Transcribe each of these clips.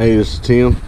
Hey, this is Tim.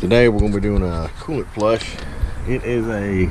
Today we're going to be doing a coolant flush. It is a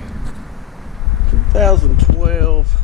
2012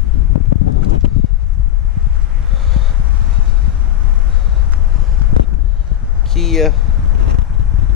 Kia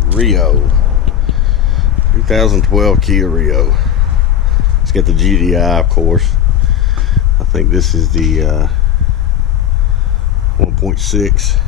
Rio. 2012 Kia Rio. It's got the GDI, of course. I think this is the uh, 1.6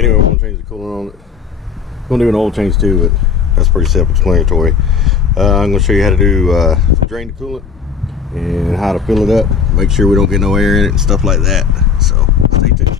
Anyway, we're gonna change the coolant on it. We're gonna do an oil change too, but that's pretty self-explanatory. Uh, I'm gonna show you how to do uh, drain the coolant and how to fill it up. Make sure we don't get no air in it and stuff like that. So stay tuned.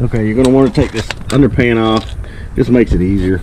Okay, you're gonna want to take this underpan off. This makes it easier.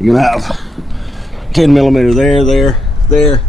You're gonna have 10 millimeter there, there, there,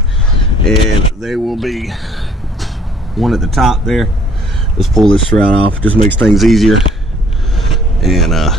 and they will be one at the top there. Just pull this shroud off. Just makes things easier and uh,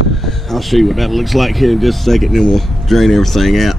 I'll show you what that looks like here in just a second then we'll drain everything out.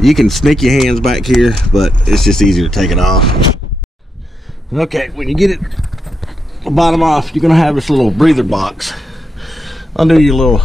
You can sneak your hands back here but it's just easier to take it off. Okay when you get it the bottom off you're gonna have this little breather box. Undo your little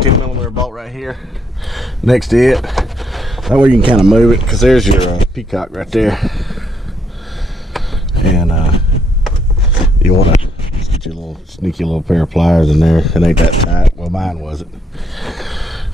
10 millimeter bolt right here next to it. That way you can kind of move it because there's your uh, petcock right there. And uh, you want to your little sneaky little pair of pliers in there. It ain't that tight. Well, mine wasn't.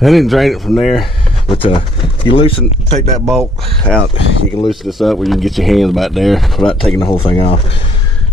I didn't drain it from there, but uh, you loosen, take that bolt out. You can loosen this up where you can get your hands about there without taking the whole thing off.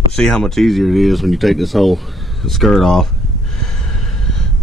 See how much easier it is when you take this whole skirt off.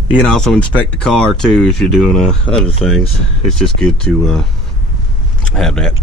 You can also inspect the car too if you're doing uh, other things. It's just good to uh, have that.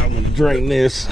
I'm gonna drain this.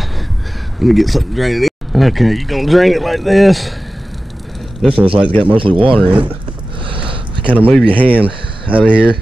Let me get something draining. Okay, you're gonna drain it like this. This looks like it's got mostly water in it. Kind of move your hand out of here.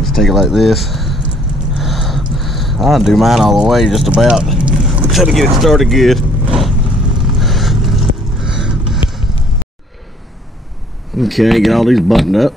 Just take it like this. I'll do mine all the way just about. Try to get it started good. Okay, get all these buttoned up.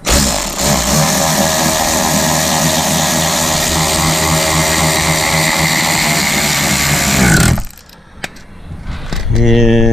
then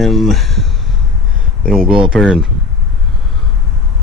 we'll go up here and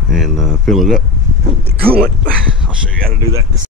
and uh, fill it up. The coolant I'll show you how to do that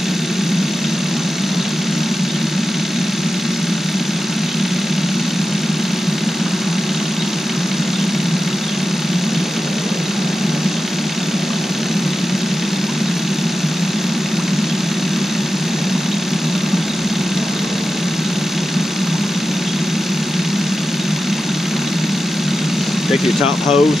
Take your top hose,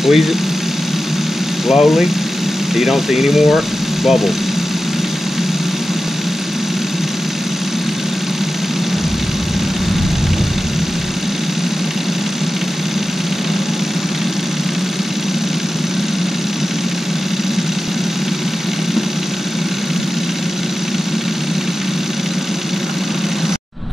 squeeze it slowly so you don't see any more bubbles.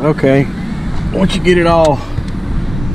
Okay, once you get it all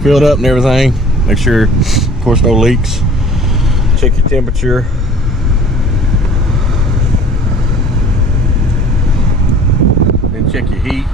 filled up and everything. Make sure, of course, no leaks. Check your temperature. Then check your heat.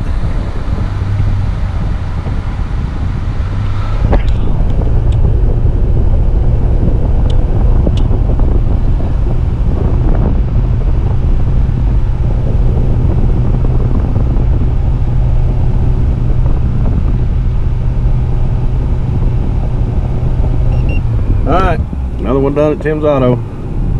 Another one done at Tim's Auto.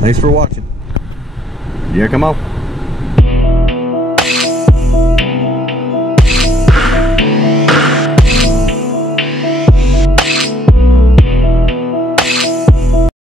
Thanks for watching. Yeah, come on.